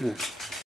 Yeah.